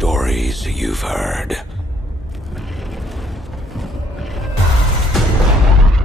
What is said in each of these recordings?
stories you've heard.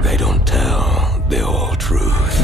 They don't tell the whole truth.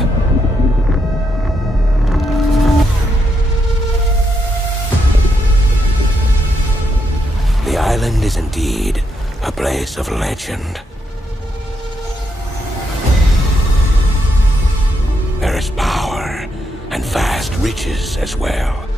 The island is indeed a place of legend. There is power and vast riches as well.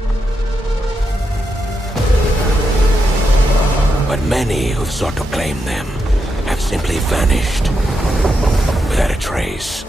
But many who've sought to claim them have simply vanished without a trace.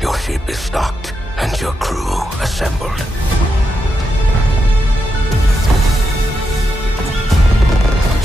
Your ship is stocked and your crew assembled.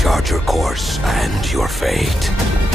Charge your course and your fate.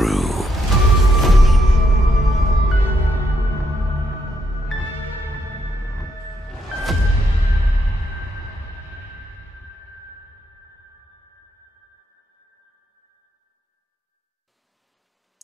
Crew.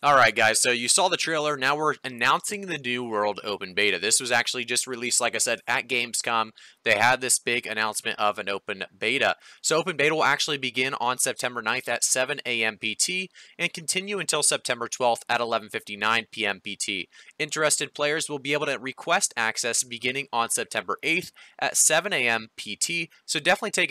Alright guys, so you saw the trailer, now we're announcing the New World Open Beta. This was actually just released, like I said, at Gamescom. They had this big announcement of an open beta. So open beta will actually begin on September 9th at 7 a.m. PT and continue until September 12th at 11.59 p.m. PT. Interested players will be able to request access beginning on September 8th at 7 a.m. PT, so definitely take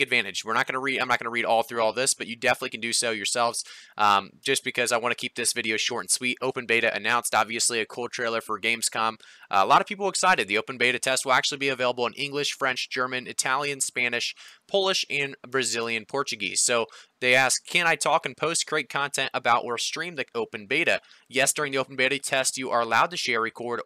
advantage. We're not going to read, I'm not going to read all through all this, but you definitely can do so yourselves, um, just because I want to keep this video short and sweet. Open beta announced, obviously a cool trailer for Gamescom. Uh, a lot of people excited. The open beta test will actually be available in English, French, German, Italian, Spanish, Polish, and Brazilian Portuguese. So they ask, can I talk and post create content about or stream the open beta? Yes, during the open beta test, you are allowed to share, record,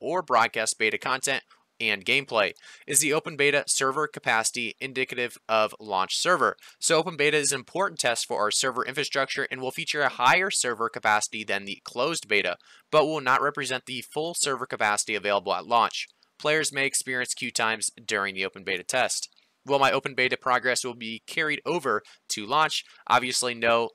or broadcast beta content and gameplay. Is the open beta server capacity indicative of launch server? So open beta is an important test for our server infrastructure and will feature a higher server capacity than the closed beta, but will not represent the full server capacity available at launch. Players may experience queue times during the open beta test. Will my open beta progress will be carried over to launch? Obviously no,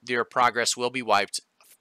their progress will be wiped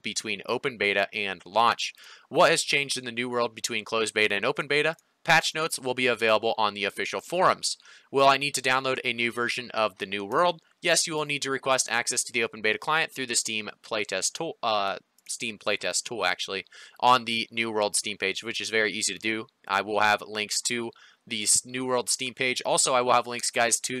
between open beta and launch. What has changed in the new world between closed beta and open beta? Patch notes will be available on the official forums. Will I need to download a new version of the new world? Yes, you will need to request access to the open beta client through the Steam playtest tool, uh, Steam playtest tool actually, on the New World Steam page, which is very easy to do. I will have links to the New World Steam page. Also, I will have links, guys, to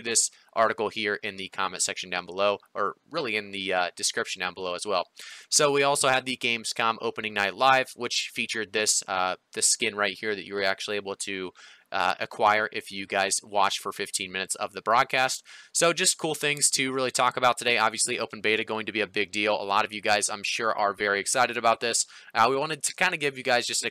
this article here in the comment section down below, or really in the uh, description down below as well. So we also had the Gamescom opening night live, which featured this uh, this skin right here that you were actually able to uh, acquire if you guys watch for 15 minutes of the broadcast. So just cool things to really talk about today. Obviously, open beta going to be a big deal. A lot of you guys, I'm sure, are very excited about this. Uh, we wanted to kind of give you guys just a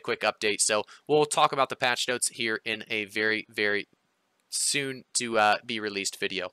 quick update. So we'll talk about the patch notes here in a very, very soon to uh, be released video.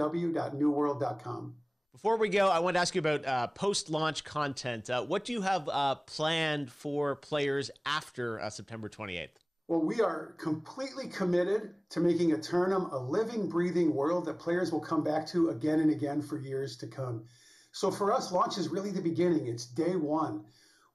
www.newworld.com. Before we go, I want to ask you about uh, post-launch content. Uh, what do you have uh, planned for players after uh, September 28th? Well, we are completely committed to making Aeternum a living, breathing world that players will come back to again and again for years to come. So for us, launch is really the beginning. It's day one.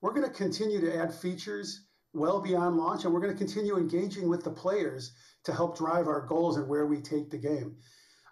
We're going to continue to add features well beyond launch, and we're going to continue engaging with the players to help drive our goals and where we take the game.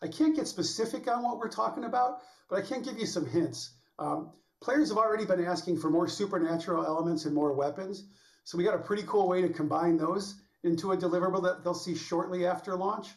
I can't get specific on what we're talking about, but I can give you some hints. Um, players have already been asking for more supernatural elements and more weapons. So we got a pretty cool way to combine those into a deliverable that they'll see shortly after launch.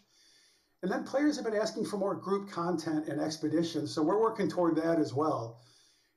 And then players have been asking for more group content and expeditions, so we're working toward that as well.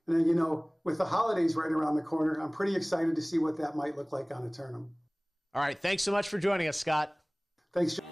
And then, you know, with the holidays right around the corner, I'm pretty excited to see what that might look like on Aeternum. All right. Thanks so much for joining us, Scott. Thanks, John.